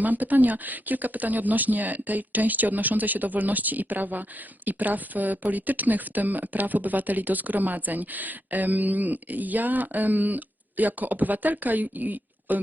Mam pytania, kilka pytań odnośnie tej części odnoszącej się do wolności i prawa i praw e, politycznych, w tym praw obywateli do zgromadzeń. Ja jako obywatelka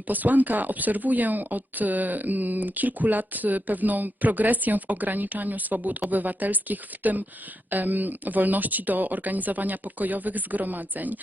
posłanka obserwuję od em, kilku lat e, pewną progresję w ograniczaniu swobód obywatelskich, w tym wolności do organizowania pokojowych zgromadzeń.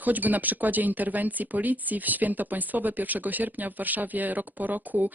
Choćby na przykładzie interwencji policji w święto państwowe 1 sierpnia w Warszawie rok po roku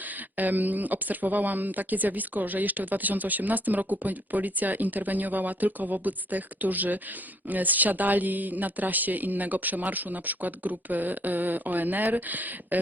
obserwowałam takie zjawisko, że jeszcze w 2018 roku po- policja interweniowała tylko wobec tych, którzy e, zsiadali na trasie innego przemarszu, na przykład grupy e, ONR.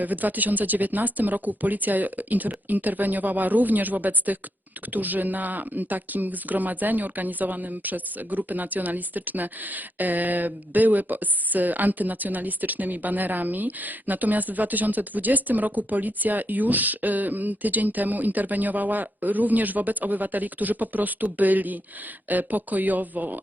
W 2019 roku policja inter, interweniowała również wobec tych, którzy na takim zgromadzeniu organizowanym przez grupy nacjonalistyczne e, były z antynacjonalistycznymi banerami. Natomiast w 2020 roku policja już ym, tydzień temu interweniowała również wobec obywateli, którzy po prostu byli e, pokojowo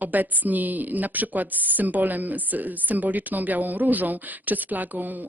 obecni, na przykład z symbolem, z symboliczną białą różą, czy z flagą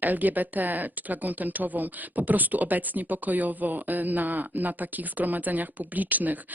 LGBT, czy flagą tęczową, po prostu obecni pokojowo e, na, na takich zgromadzeniach publicznych.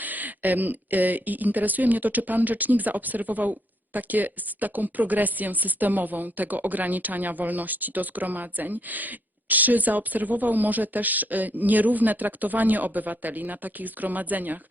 E, I interesuje mnie to, czy pan rzecznik zaobserwował takie, taką progresję systemową tego ograniczania wolności do zgromadzeń. Czy zaobserwował może też e, nierówne traktowanie obywateli na takich zgromadzeniach?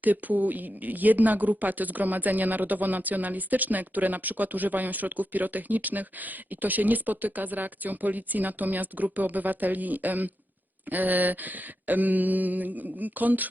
Typu jedna grupa to zgromadzenia narodowo-nacjonalistyczne, które na przykład używają środków pirotechnicznych i to się nie spotyka z reakcją policji, natomiast grupy obywateli kontr,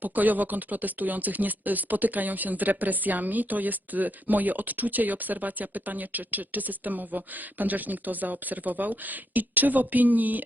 pokojowo kontrprotestujących nie sp- spotykają się z represjami. To jest y, moje odczucie i obserwacja. Pytanie, czy, czy, czy systemowo pan rzecznik to zaobserwował i czy w opinii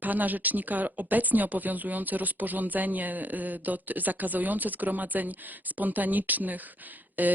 pana rzecznika obecnie obowiązujące rozporządzenie y, dot- zakazujące zgromadzeń spontanicznych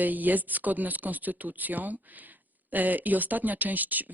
jest zgodne z konstytucją? E, I ostatnia część,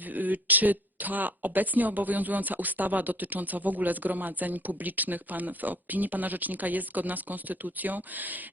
czy ta obecnie obowiązująca ustawa dotycząca w ogóle zgromadzeń publicznych pan, w opinii pana rzecznika jest zgodna z konstytucją?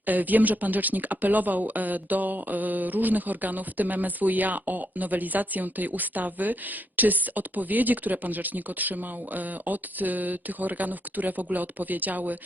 E, Wiem, że pan rzecznik apelował e, do e, różnych organów, w tym MSWiA, o nowelizację tej ustawy. Czy z odpowiedzi, które pan rzecznik otrzymał od tych organów, które w ogóle odpowiedziały,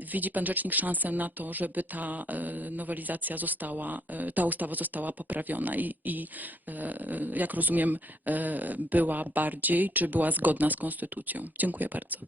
widzi pan rzecznik szansę na to, żeby ta nowelizacja została, ta ustawa została poprawiona i, i jak rozumiem, e, bardziej, czy była zgodna z konstytucją? Dziękuję bardzo.